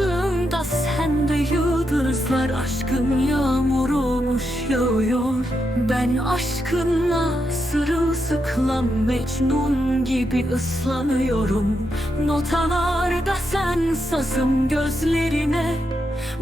Yaşadığımda sen de yıldızlar aşkın yağmurumuş yağıyor. Ben aşkınla sırılsıklam Mecnun gibi ıslanıyorum. Notalarda sen sazım gözlerine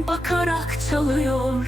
bakarak çalıyor.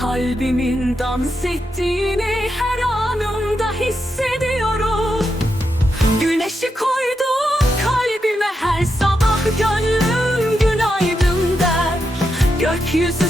Kalbimin dans ettiğini her anımda hissediyorum.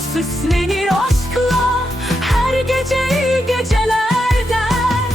Süslenir aşkla her gece iyi geceler der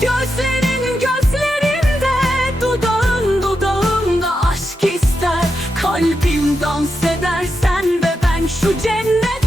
Gözlerin gözlerimde dudağın dudağımda aşk ister. Kalbim dans eder sen ve ben şu cennette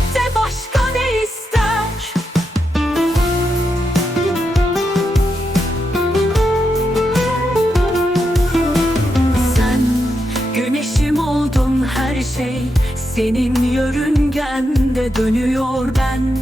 Senin yörüngende dönüyor ben.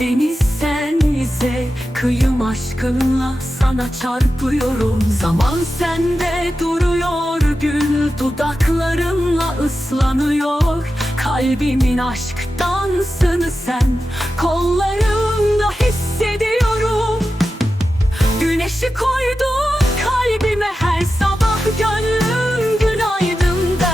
Deniz sen ise kıyım aşkınla sana çarpıyorum. Zaman sende duruyor gül dudaklarınla ıslanıyor. Kalbimin aşk dansını sen. Kollarımda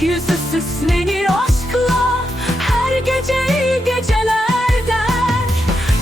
Gökyüzü süslenir aşkla. Her gece iyi gecelerde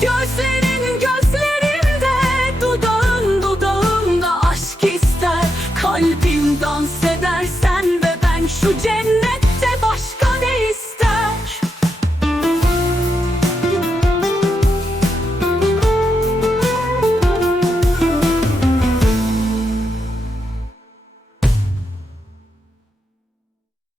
Gözlerin gözlerimde Dudağın dudağımda aşk ister. Kalbim dans edersen ve ben şu cennet